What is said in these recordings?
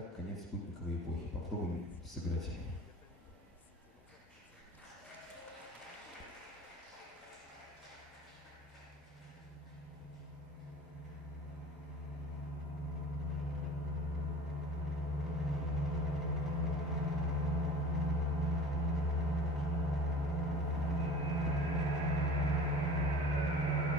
так конец спутниковой эпохи. Попробуем сыграть.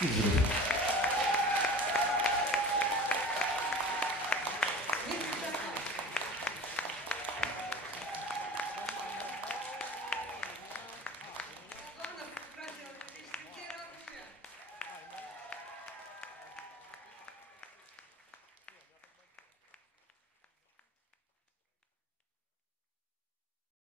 Muito obrigado.